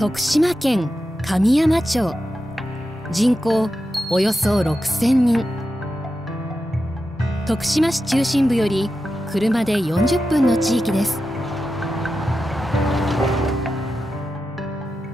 徳島県神山町。人口およそ6000人。徳島市中心部より車で40分の地域です。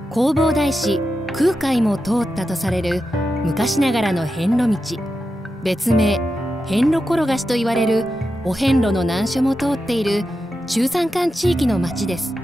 弘法大師空海も通ったとされる昔ながらの遍路道。別名遍路転がしと言われるお遍路の難所も通っている中山間地域の町です。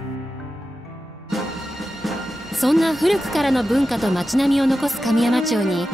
そんな古くからの文化と街並みを残す神山町に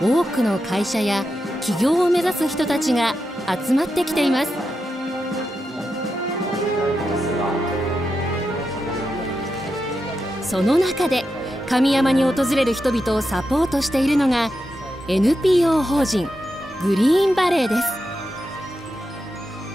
多くの会社や起業を目指す人たちが集まってきています。その中で神山に訪れる人々をサポートしているのが NPO 法人グリーンバレーです。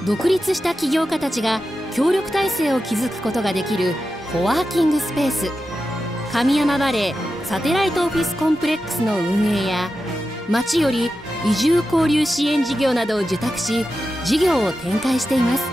独立した起業家たちが協力体制を築くことができるコワーキングスペース。神山バレーサテライトオフィスコンプレックスの運営や町より移住交流支援事業などを受託し事業を展開しています。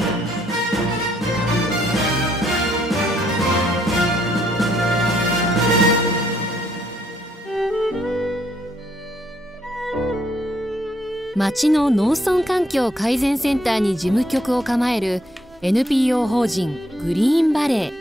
町の農村環境改善センターに事務局を構える NPO 法人グリーンバレ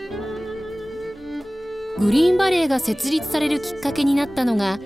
ーグリーンバレーが設立されるきっかけになったのが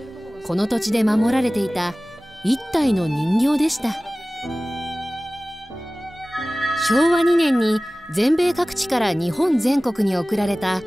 この土地で守られていた一体の人形でした。昭和2年に全米各地から日本全国に送られた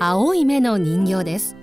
青い目の人形です。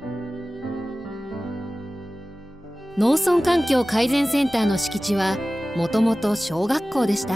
農村環境改善センターの敷地はもともと小学校でした。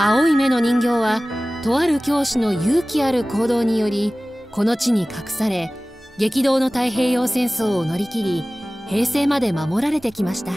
青い目の人形はとある教師の勇気ある行動によりこの地に隠され激動の太平洋戦争を乗り切り平成まで守られてきました。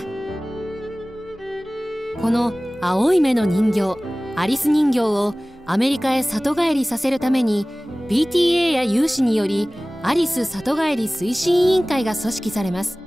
この青い目の人形アリス人形をアメリカへ里帰りさせるために PTA や有志によりアリス里帰り推進委員会が組織されます。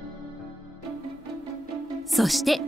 そして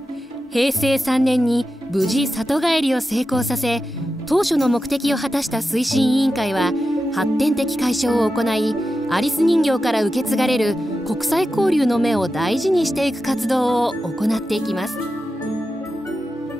平成3年に無事里帰りを成功させ当初の目的を果たした推進委員会は発展的解消を行いアリス人形から受け継がれる国際交流の目を大事にしていく活動を行っていきます。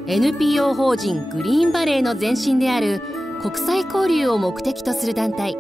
NPO 法人グリーンバレーの前身である国際交流を目的とする団体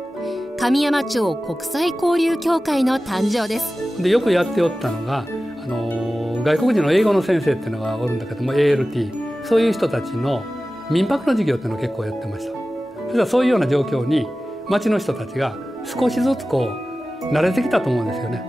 神山町国際交流協会の誕生です。でよくやっておったのが、あの外国人の英語の先生っていうのがおるんだけども ALT そういう人たちの民泊の授業っていうのを結構やってました。それはそういうような状況に町の人たちが少しずつこう慣れてきたと思うんですよね。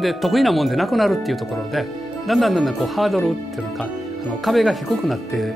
で得意なもんでなくなるっていうところでだんだんだんだんこうハードルっていうのかあの壁が低くなって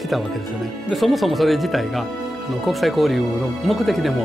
きたわけですよね。でそもそもそれ自体があの国際交流の目的でも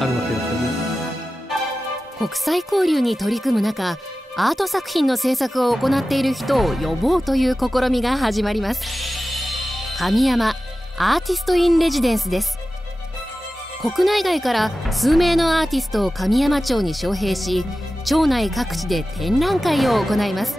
あるわけですよね。国際交流に取り組む中アート作品の制作を行っている人を呼ぼうという試みが始まります。神山アーティスト・イン・レジデンスです。国内外から数名のアーティストを神山町に招聘し町内各地で展覧会を行います。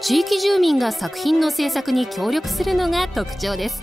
地域住民が作品の制作に協力するのが特徴です。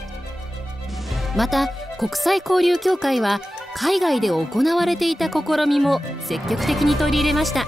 また国際交流協会は海外で行われていた試みも積極的に取り入れました。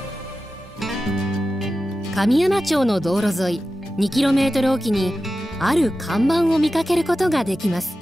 神山町の道路沿い 2km おきにある看板を見かけることができます。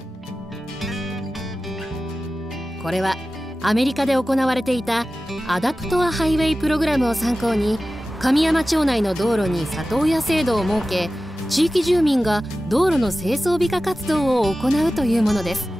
これはアメリカで行われていたアダプトアハイウェイプログラムを参考に神山町内の道路に里親制度を設け地域住民が道路の清掃美化活動を行うというものです。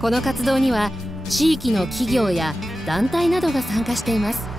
この活動には地域の企業や団体などが参加しています。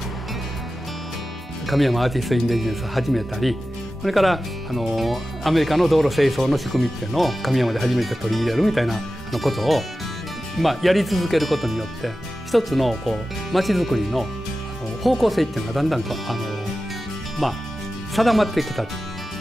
神山アーティスト・イン・レジデンスを始めたりそれからあのアメリカの道路清掃の仕組みっていうのを神山で初めて取り入れるみたいなことを、まあ、やり続けることによって一つのこう街づくりの方向性っていうのがだんだんあの、まあ、定まってきたっ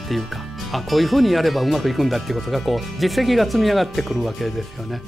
ていうかあこういうふうにやればうまくいくんだっていうことがこう実績が積み上がってくるわけですよね。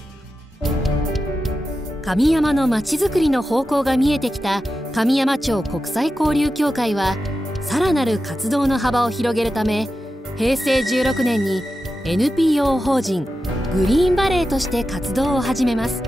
神山のまちづくりの方向が見えてきた神山町国際交流協会はさらなる活動の幅を広げるため平成16年に NPO 法人グリーンバレーとして活動を始めます。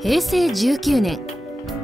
平成19年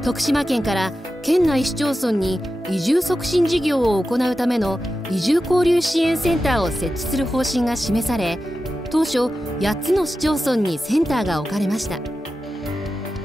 徳島県から県内市町村に移住促進事業を行うための移住交流支援センターを設置する方針が示され当初8つの市町村にセンターが置かれました。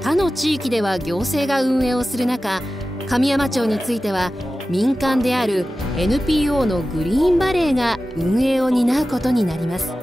他の地域では行政が運営をする中神山町については民間である NPO のグリーンバレーが運営を担うことになります。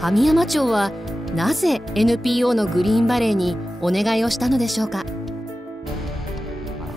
神山町はなぜ NPO のグリーンバレーにお願いをしたのでしょうか？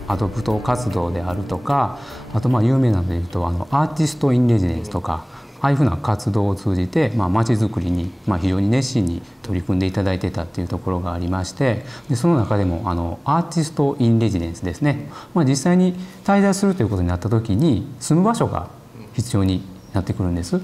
アドプト活動であるとかあとまあ有名なのでいうとあのアーティスト・イン・レジデンスとかああいうふうな活動を通じてまあ街づくりにまあ非常に熱心に取り組んでいただいてたっていうところがありましてでその中でもあのアーティスト・イン・レジデンスですね、まあ、実際に滞在するということになった時に住む場所が必要になってくるんです。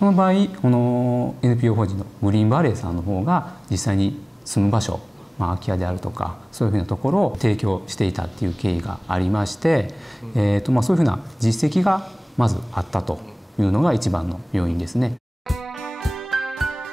この場合この NPO 法人のグリーンバレーさんの方が実際に住む場所まあ、空き家であるとかそういうふうなところを提供していたっていう経緯がありまして、えーとまあ、そういうふうな実績がまずあったというのが一番の要因ですね。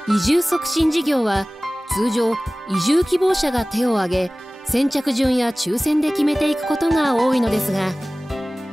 移住促進事業は通常移住希望者が手を挙げ先着順や抽選で決めていくことが多いのですが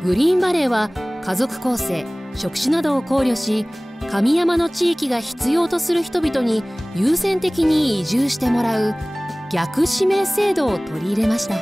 グリーンバレーは家族構成職種などを考慮し神山の地域が必要とする人々に優先的に移住してもらう逆指名制度を取り入れました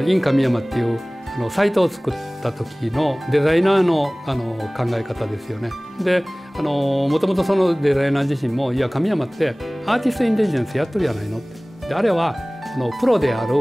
イン神山っていうあのサイトを作った時のデザイナーのあの考え方ですよね。でもともとそのデザイナー自身も「いや神山ってアーティストインテリジェンスやっとるやないの」って。であれはあのプロである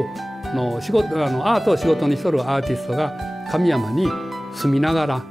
の仕事あのアートを仕事にしとるアーティストが神山に住みながら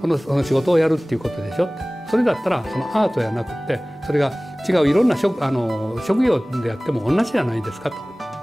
このその仕事をやるっていうことでしょ。それだったらそのアートやなくてそれが違ういろんな職あの職業であっても同じじゃないですかと。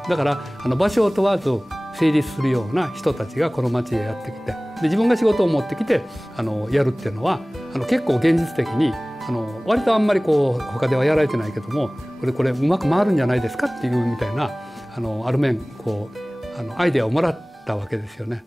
だからあの場所を問わず成立するような人たちがこの町へやってきてで自分が仕事を持ってきてあのやるっていうのはあの結構現実的にあの割とあんまりこう他ではやられてないけどもこれこれうまく回るんじゃないですかっていうみたいなあのある面こうあのアイデアをもらったわけですよね。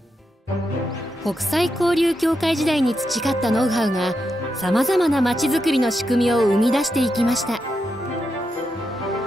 国際交流協会時代に培ったノウハウがさまざまなまちづくりの仕組みを生み出していきました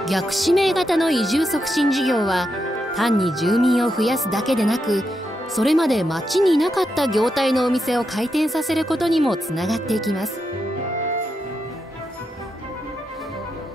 逆指名型の移住促進事業は単に住民を増やすだけでなくそれまで町になかった業態のお店を開店させることにもつながっていきます。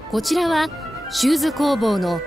こちらはシューズ工房の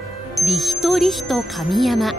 リヒトリヒト神山。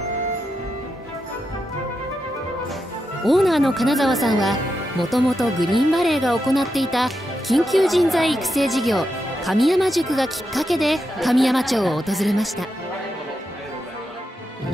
オーナーの金沢さんはもともとグリーンバレーが行っていた緊急人材育成事業神山塾がきっかけで神山町を訪れました。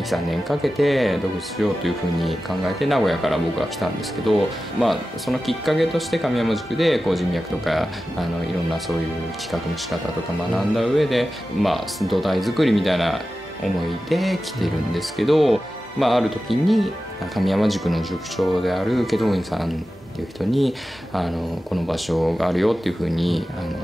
23年かけて独立しようというふうに考えて名古屋から僕は来たんですけど、まあ、そのきっかけとして神山塾でこう人脈とかあのいろんなそういう企画の仕方とか学んだ上で、まあ、土台作りみたいな思いで来てるんですけど、まあ、ある時に神山塾の塾長である祁答院さんっていう人にあのこの場所があるよっていうふうにあの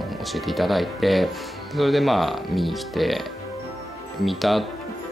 教えていただいてそれでまあ見に来て見た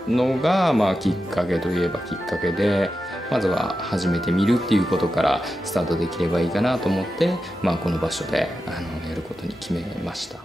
のが、まあ、きっかけといえばきっかけでまずは始めてみるっていうことからスタートできればいいかなと思って、まあ、この場所であのやることに決めました。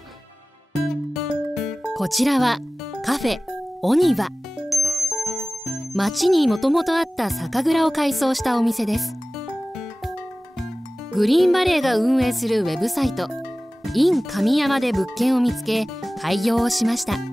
こちらはカフェオニバ。町にもともとあった酒蔵を改装したお店です。グリーンバレーが運営するウェブサイト in 神山で物件を見つけ開業をしました。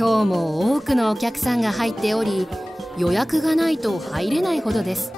今日も多くのお客さんが入っており予約がないと入れないほどです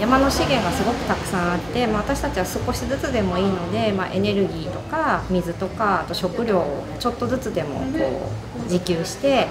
山の資源がすごくたくさんあって、まあ、私たちは少しずつでもいいので、まあ、エネルギーとか水とかあと食料をちょっとずつでもこう自給して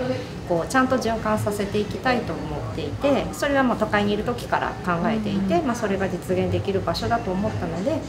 こうちゃんと循環させていきたいと思っていてそれはもう都会にいる時から考えていて、まあ、それが実現できる場所だと思ったので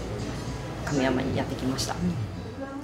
亀山にやってきました。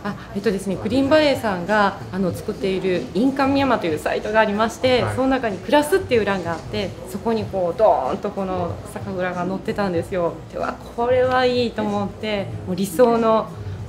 あえっとですね、グリーンバレーさんがあの作っているインカミヤマというサイトがありまして、はい、その中に「プラス」っていう欄があってそこにこうドーンとこの酒蔵が載ってたんですよ。ではこれはいいと思ってもう理想の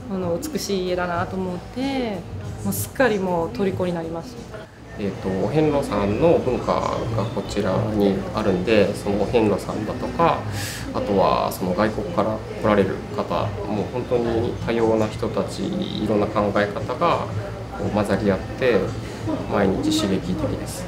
あの美しい家だなと思ってもうすっかりもう虜になりましたえーと、お遍路さんの文化がこちらにあるんでそのお遍路さんだとかあとはその外国から来られる方もう本当に多様な人たちいろんな考え方がこう混ざり合って毎日刺激的です。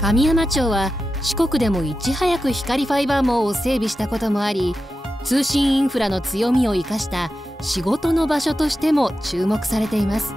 神山町は四国でもいち早く光ファイバー網を整備したこともあり通信インフラの強みを生かした仕事の場所としても注目されています。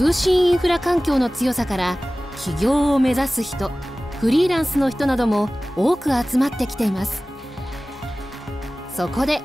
通信インフラ環境の強さから起業を目指す人フリーランスの人なども多く集まってきています。そこで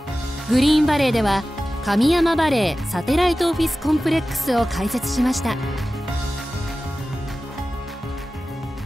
グリーンバレーでは神山バレーサテライトオフィスコンプレックスを開設しました。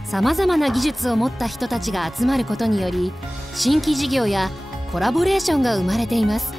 さまざまな技術を持った人たちが集まることにより新規事業やコラボレーションが生まれています。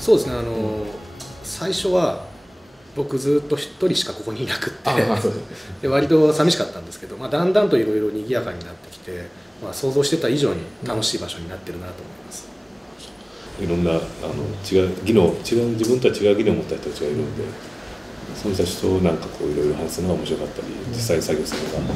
そうですねあの最初は僕ずっと一人しかここにいなくって。で割と寂しかったんですけど、まあ、だんだんといろいろ賑やかになってきて、まあ、想像してた以上に楽しい場所になってるなと思います。いろんなあの違う技能違う自分とは違う技能を持った人たちがいるんでそう人たちとなんかこういろいろ話すのが面白かったり実際に作業するのが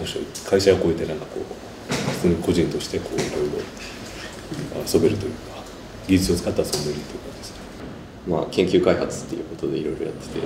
面白い。会社を超えてなんかこう普通に個人としてこういろいろ遊べるというか技術を使って遊んでるというかまあ研究開発っていうことでいろいろやってて、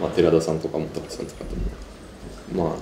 まあ、寺田さんとか本さんとかともまあ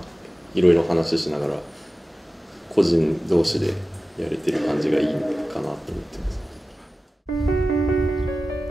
いろいろ話しながら個人同士でやれてる感じがいいかなと思ってます。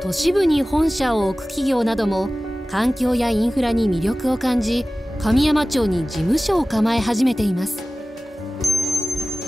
都市部に本社を置く企業なども環境やインフラに魅力を感じ神山町に事務所を構え始めています。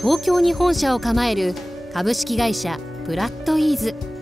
東京に本社を構える株式会社プラットイーズ。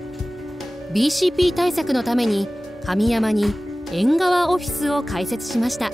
BCP 対策のために神山に縁側オフィスを開設しました。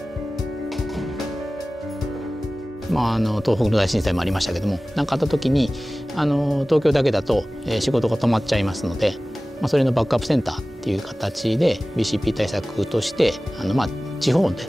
まあ、あの東北の大震災もありましたけども何かあった時にあの東京だけだと、えー、仕事が止まっちゃいますので、まあ、それのバックアップセンターっていう形で BCP 対策としてあの、まあ、地方で、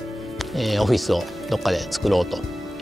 えー、オフィスをどっかで作ろうと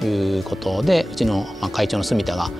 いうことでうちの、まあ、会長の住田が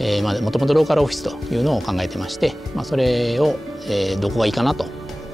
えー、まあ、もともとローカルオフィスというのを考えてまして、まあ、それを、えー、どこがいいかなと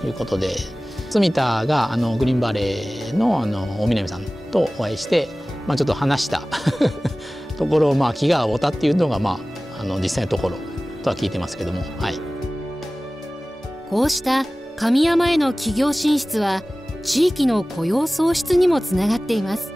いうことで住田があのグリーンバレーのあの大南さんとお会いして、まあ、ちょっと話した ところ、まあ、気が合うたっていうのが、まあ、あの実際のところとは聞いてますけども、はい、こうした神山への企業進出は地域の雇用創出にもつながっています。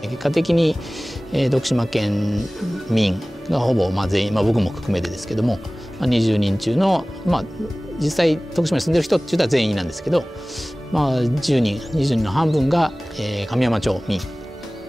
結果的にえー、徳島県民がほぼ、まあ、全員、まあ、僕も含めてですけども、まあ、20人中の、まあ、実際徳島に住んでる人っていうのは全員なんですけど、まあ、10人20人の半分が、えー、神山町民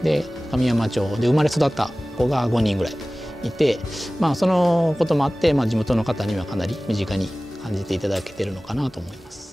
で神山町で生まれ育った子が5人ぐらいいて、まあ、そのこともあって、まあ、地元の方にはかなり身近に感じていただけてるのかなと思います。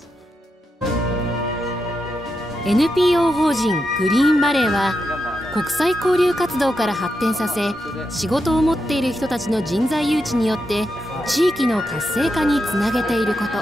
NPO 法人グリーンバレーは国際交流活動から発展させ仕事を持っている人たちの人材誘致によって地域の活性化につなげていること。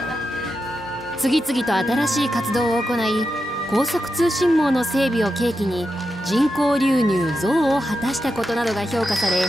次々と新しい活動を行い高速通信網の整備を契機に人口流入増を果たしたことなどが評価され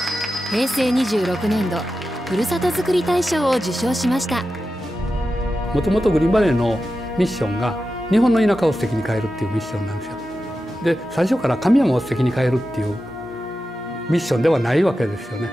平成26年度ふるさとづくり大賞を受賞しました。もともとグリーンバレーのミッションが日本の田舎を素敵に変えるっていうミッションなんですよ。で最初から神山を素敵に変えるっていうミッションではないわけですよね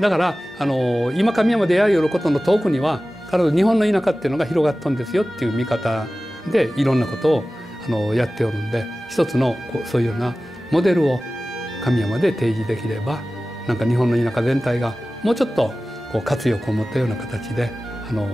だからあの今神山でやることの遠くには彼女日本の田舎っていうのが広がったんですよっていう見方でいろんなことをあのやっておるんで一つのこうそういうようなモデルを神山で提示できればなんか日本の田舎全体がもうちょっとこう活力を持ったような形であの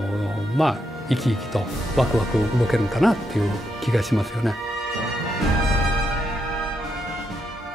まあ生き生きとワクワク動けるかなっていう気がしますよね。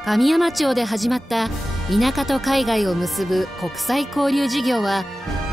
神山町で始まった田舎と海外を結ぶ国際交流事業は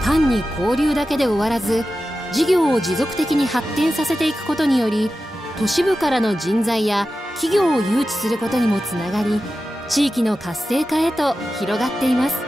単に交流だけで終わらず事業を持続的に発展させていくことにより都市部からの人材や企業を誘致することにもつながり地域の活性化へと広がっています。